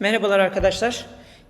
Merhabalar arkadaşlar.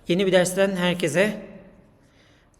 Yeni bir dersten herkese.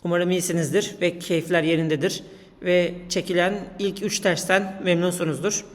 Umarım iyisinizdir ve keyifler yerindedir. Ve çekilen ilk 3 dersten memnunsunuzdur.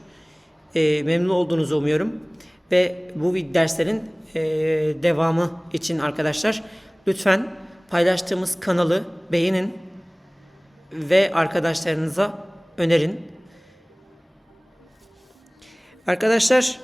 Ee, memnun olduğunuzu umuyorum. Ve bu derslerin ee, devamı için arkadaşlar lütfen paylaştığımız kanalı beğenin ve arkadaşlarınıza önerin. Arkadaşlar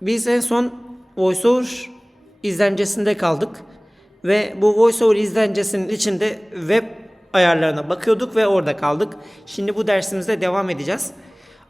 biz en son VoiceOver izlencesinde kaldık ve bu VoiceOver izlencesinin içinde web ayarlarına bakıyorduk ve orada kaldık. Şimdi bu dersimizde devam edeceğiz.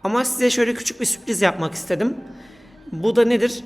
Ama size şöyle küçük bir sürpriz yapmak istedim. Bu da nedir?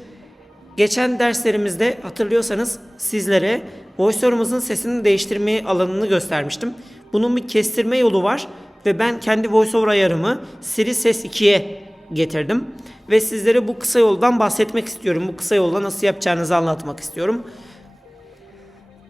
Geçen derslerimizde hatırlıyorsanız sizlere VoiceOver'ımızın sesini değiştirme alanını göstermiştim. Bunun bir kestirme yolu var ve ben kendi VoiceOver ayarımı Siri Ses 2'ye getirdim. Ve sizlere bu kısa yoldan bahsetmek istiyorum. Bu kısa yolla nasıl yapacağınızı anlatmak istiyorum.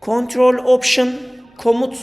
Control Option, Komut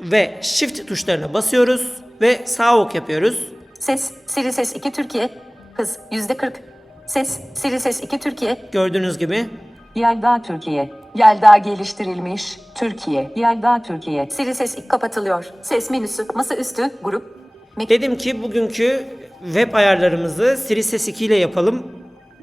ve Shift tuşlarına basıyoruz ve sağ ok yapıyoruz. Ses, Siri Ses 2 Türkiye. Hız, yüzde 40. Ses, Siri Ses 2 Türkiye. Gördüğünüz gibi Yelda Türkiye. Yelda geliştirilmiş. Türkiye. Yelda Türkiye. Siri Ses 2 kapatılıyor. Ses menüsü, masaüstü, grup. Dedim ki bugünkü web ayarlarımızı Siri Ses 2 ile yapalım.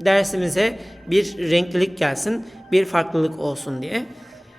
Dersimize bir renklilik gelsin, bir farklılık olsun diye.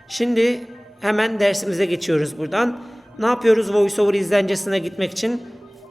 Şimdi hemen dersimize geçiyoruz buradan. Ne yapıyoruz VoiceOver izlencesine gitmek için?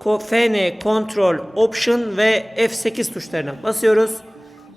FN, Control, Option ve F8 tuşlarına basıyoruz.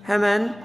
Hemen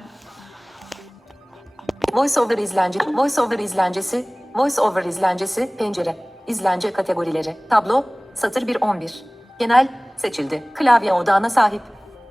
VoiceOver izlence, VoiceOver izlencesi, VoiceOver izlencesi, pencere, izlence kategorileri, tablo, satır 1-11. Genel, seçildi. Klavye odağına sahip.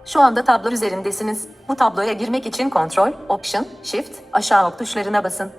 Şu anda tablo üzerindesiniz. Bu tabloya girmek için Ctrl, Option, Shift, aşağı ok tuşlarına basın.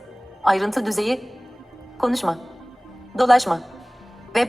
Ayrıntı düzeyi, konuşma, dolaşma, web,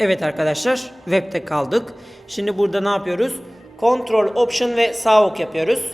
Evet arkadaşlar web'te kaldık. Şimdi burada ne yapıyoruz? Control, Option ve sağ ok yapıyoruz.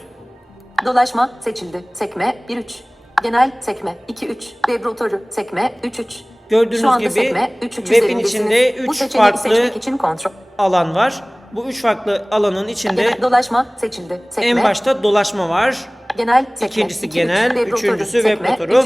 Dolaşma seçildi. Sekme 1-3. Genel sekme 2-3. Web rotoru sekme 3-3. Gördüğünüz Şu anda gibi sekme 3-3 web'in içinde Bu üç seçeneği farklı seçmek için kontrol. alan var. Bu üç farklı alanın içinde Genel dolaşma seçildi. Sekme. en başta dolaşma var. genel sekme İkincisi 2-3. genel, rotoru, üçüncüsü web motoru. 3-3.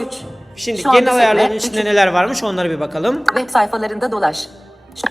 Şimdi Şu genel sekme ayarların 3-3. içinde neler varmış onlara bir bakalım. Web sayfalarında dolaş.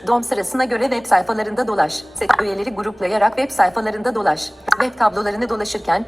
DOM sırasına göre web sayfalarında dolaş. Set üyeleri gruplayarak web sayfalarında dolaş. Web tablolarını dolaşırken,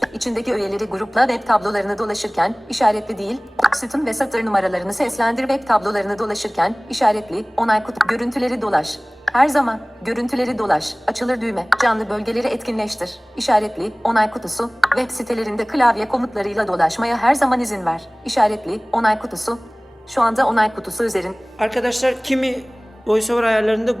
içindeki üyeleri grupla web tablolarını dolaşırken, işaretli değil, sütun ve satır numaralarını seslendir web tablolarını dolaşırken, işaretli, onay kutu, görüntüleri dolaş. Her zaman, görüntüleri dolaş, açılır düğme, canlı bölgeleri etkinleştir, işaretli, onay kutusu, web sitelerinde klavye komutlarıyla dolaşmaya her zaman izin ver, işaretli, onay kutusu, şu anda onay kutusu üzerinde. Arkadaşlar kimi VoiceOver ayarlarında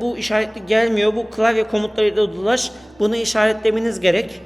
bu işaretli gelmiyor. Bu klavye komutlarıyla dolaş. Bunu işaretlemeniz gerek.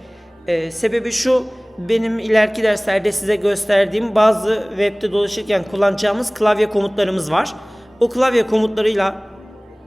Ee, sebebi şu. Benim ileriki derslerde size gösterdiğim bazı webde dolaşırken kullanacağımız klavye komutlarımız var. O klavye komutlarıyla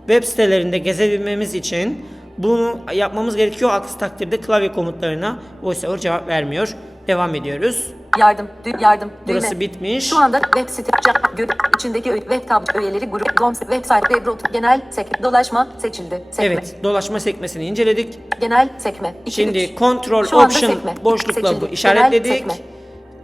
web sitelerinde gezebilmemiz için bunu yapmamız gerekiyor. Aksi takdirde klavye komutlarına VoiceOver cevap vermiyor. Devam ediyoruz. Yardım, dü- yardım, Burası düğme. bitmiş. Şu anda web site, ca- gör, içindeki ö- web tab üyeleri grup, DOM, website, web root, genel, sek, dolaşma, seçildi, sekme, Evet, dolaşma sekmesini inceledik. genel, sekme, 2, Şimdi Ctrl Şu anda Option sekme. boşlukla Seçildi. bu Genel işaretledik sekme.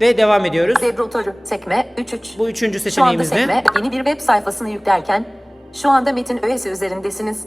ve devam ediyoruz. web rotoru, sekme, 3, 3. Bu üçüncü Şu anda sekme, yeni bir web sayfasını yüklerken, şu anda metin öğesi üzerindesiniz.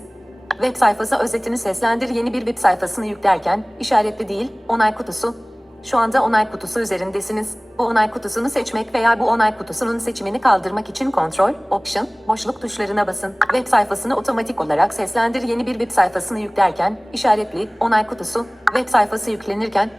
Web sayfası özetini seslendir yeni bir web sayfasını yüklerken, işaretli değil, onay kutusu. Şu anda onay kutusu üzerindesiniz. Bu onay kutusunu seçmek veya bu onay kutusunun seçimini kaldırmak için Ctrl, Option, boşluk tuşlarına basın. Web sayfasını otomatik olarak seslendir yeni bir web sayfasını yüklerken, işaretli, onay kutusu, web sayfası yüklenirken,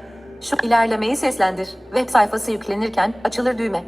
şu ilerlemeyi seslendir. Web sayfası yüklenirken, açılır düğme.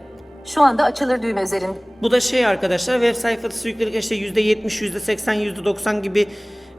Şu anda açılır düğme üzerinde. Bu da şey arkadaşlar web sayfası yüklerken işte %70, %80, %90 gibi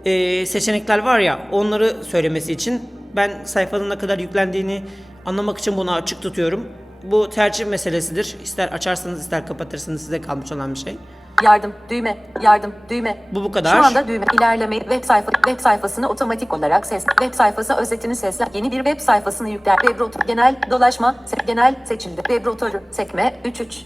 e, seçenekler var ya onları söylemesi için ben sayfanın ne kadar yüklendiğini anlamak için bunu açık tutuyorum. Bu tercih meselesidir. İster açarsanız ister kapatırsınız size kalmış olan bir şey. Yardım, düğme, yardım, düğme. Bu bu kadar. Şu anda düğme, ilerleme, web sayfa, web sayfasını otomatik olarak ses, web sayfası özetini seslen, yeni bir web sayfasını yükler, web rotor, genel, dolaşma, se- genel, seçildi, web rotoru, sekme, 3 3.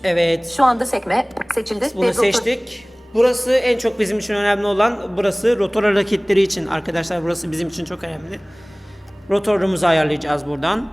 Evet. Şu anda sekme, seçildi, Bunu web rotor- seçtik. Burası en çok bizim için önemli olan burası rotor hareketleri için arkadaşlar burası bizim için çok önemli. Rotorumuzu ayarlayacağız buradan.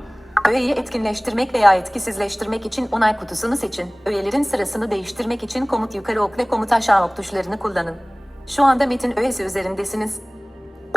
Öğeyi etkinleştirmek veya etkisizleştirmek için onay kutusunu seçin. Öğelerin sırasını değiştirmek için komut yukarı ok ve komut aşağı ok tuşlarını kullanın. Şu anda metin öğesi üzerindesiniz.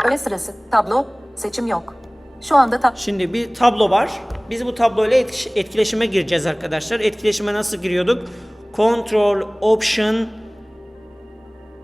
Öğe sırası, tablo, seçim yok. Şu anda tab Şimdi bir tablo var. Biz bu tabloyla etkileşime gireceğiz arkadaşlar. Etkileşime nasıl giriyorduk? Control, Option,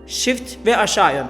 Shift ve aşağı yön.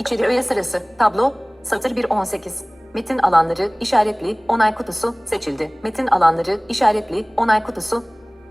içeri öğe sırası, tablo, satır 1.18. Metin alanları, işaretli, onay kutusu, seçildi. Metin alanları, işaretli, onay kutusu.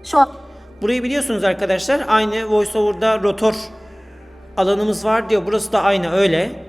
Şu an Burayı biliyorsunuz arkadaşlar. Aynı VoiceOver'da rotor alanımız var diyor. Burası da aynı öyle.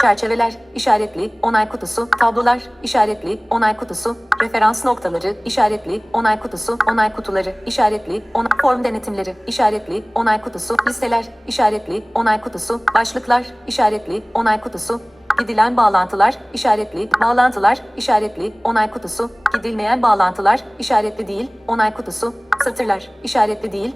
Çerçeveler, işaretli, onay kutusu, tablolar, işaretli, onay kutusu, referans noktaları, işaretli, onay kutusu, onay kutuları, işaretli, onay, form denetimleri, işaretli, onay kutusu, listeler, işaretli, onay kutusu, başlıklar, işaretli, onay kutusu, gidilen bağlantılar, işaretli, bağlantılar, işaretli, onay kutusu, gidilmeyen bağlantılar, işaretli değil, onay kutusu, satırlar, işaretli değil,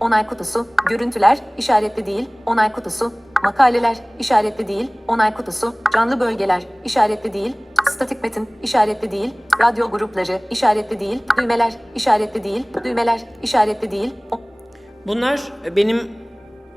onay kutusu, görüntüler, işaretli değil, onay kutusu, makaleler, işaretli değil, onay kutusu, canlı bölgeler, işaretli değil, statik metin, işaretli değil, radyo grupları, işaretli değil, düğmeler, işaretli değil, düğmeler, işaretli değil, Bunlar benim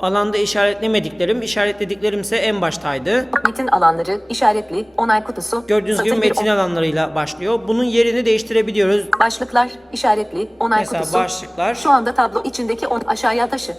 alanda işaretlemediklerim. İşaretlediklerim ise en baştaydı. metin alanları, işaretli, onay kutusu, Gördüğünüz gibi metin alanlarıyla başlıyor. Bunun yerini değiştirebiliyoruz. Başlıklar, işaretli, onay Mesela kutusu. başlıklar. Şu anda tablo içindeki on aşağıya taşı.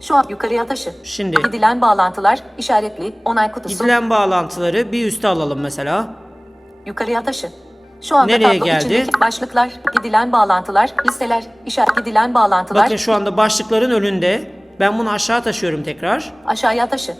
Şu an yukarıya taşı. Şimdi- Gidilen bağlantılar, işaretli, onay kutusu. Gidilen bağlantıları bir üste alalım mesela. Yukarıya taşı. Şu anda Nereye tablo geldi? içindeki başlıklar, gidilen bağlantılar, listeler, işaret, gidilen bağlantılar, Bakın şu anda başlıkların önünde. Ben bunu aşağı taşıyorum tekrar. aşağıya taşı.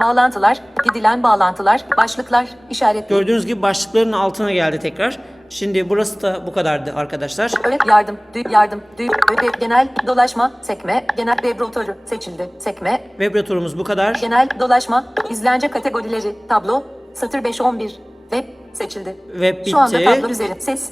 Bağlantılar, gidilen bağlantılar, başlıklar, işaretli, Gördüğünüz gibi başlıkların altına geldi tekrar. Şimdi burası da bu kadardı arkadaşlar. öğret, yardım, düğüm, yardım, düğüm, öğret, genel, dolaşma, sekme, genel web rotoru seçildi, sekme, Web rotorumuz bu kadar. Genel dolaşma, izlence kategorileri, tablo, satır 5-11, web seçildi. Web Şu anda bitti. tablo üzeri. Ses,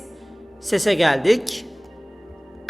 Sese geldik.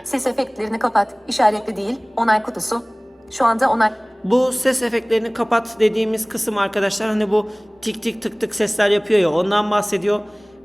ses efektlerini kapat, işaretli değil, onay kutusu. Şu anda onay, Bu ses efektlerini kapat dediğimiz kısım arkadaşlar hani bu tik tik tık tık sesler yapıyor ya ondan bahsediyor.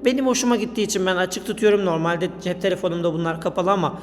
Benim hoşuma gittiği için ben açık tutuyorum. Normalde cep telefonumda bunlar kapalı ama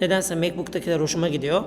nedense MacBook'takiler hoşuma gidiyor.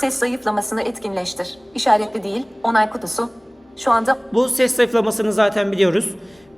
ses zayıflamasını etkinleştir. İşaretli değil, onay kutusu. Şu anda Bu ses zayıflamasını zaten biliyoruz.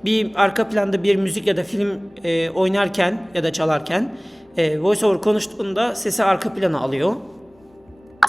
Bir arka planda bir müzik ya da film e, oynarken ya da çalarken e, voiceover konuştuğunda sesi arka plana alıyor.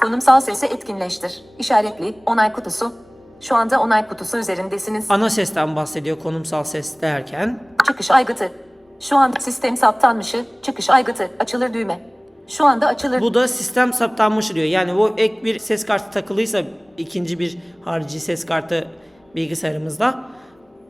Konumsal sesi etkinleştir. İşaretli, onay kutusu. Şu anda onay kutusu üzerindesiniz. Ana sesten bahsediyor konumsal ses derken. Çıkış aygıtı. Şu an sistem saptanmışı, çıkış aygıtı, açılır düğme. Şu anda açılır Bu da sistem saptanmış diyor. Yani bu ek bir ses kartı takılıysa ikinci bir harici ses kartı bilgisayarımızda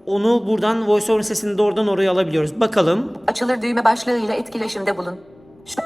onu buradan voiceover sesini doğrudan oraya alabiliyoruz. Bakalım. Açılır düğme başlığıyla etkileşimde bulun. Şu-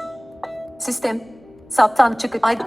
Sistem. Saptan çıkış ay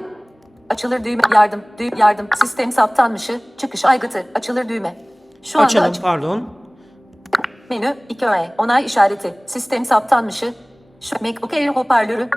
Açılır düğme yardım düğüm yardım sistem saptanmışı çıkış aygıtı açılır düğme. Şu anda Açalım aç- pardon. menü 2 öğe onay işareti sistem saptanmışı şu MacBook Air hoparlörü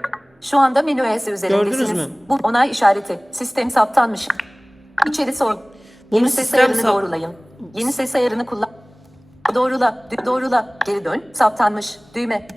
şu anda menü öğesi üzerindesiniz. Gördünüz mü? Bu onay işareti sistem saptanmış. İçeri sor. Bunu Yeni ses ayarını sap- doğrulayın. Yeni ses ayarını kullan. Doğrula, doğrula, geri dön, saptanmış, düğme.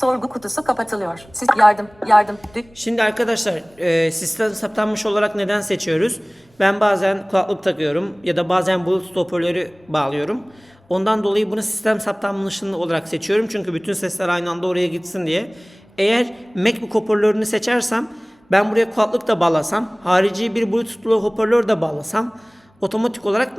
Sorgu kutusu kapatılıyor. Siz yardım, yardım, Şimdi arkadaşlar e, sistem saptanmış olarak neden seçiyoruz? Ben bazen kulaklık takıyorum ya da bazen bluetooth hoparlörü bağlıyorum. Ondan dolayı bunu sistem saptanmışını olarak seçiyorum. Çünkü bütün sesler aynı anda oraya gitsin diye. Eğer MacBook hoparlörünü seçersem ben buraya kulaklık da bağlasam, harici bir bluetoothlu hoparlör de bağlasam otomatik olarak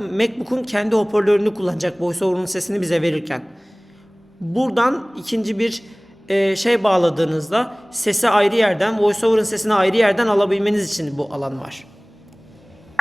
MacBook'un kendi hoparlörünü kullanacak VoiceOver'ın sesini bize verirken. Buradan ikinci bir e, şey bağladığınızda sesi ayrı yerden, VoiceOver'ın sesini ayrı yerden alabilmeniz için bu alan var.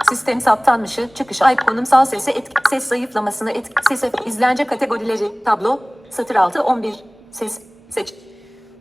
sistem saptanmışı, çıkış ay konumsal sesi etki, ses zayıflamasını etki, ses ef- izlence kategorileri, tablo, satır altı 11, ses, seç.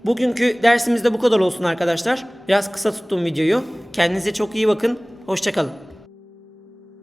Bugünkü dersimizde bu kadar olsun arkadaşlar. Biraz kısa tuttum videoyu. Kendinize çok iyi bakın. Hoşçakalın.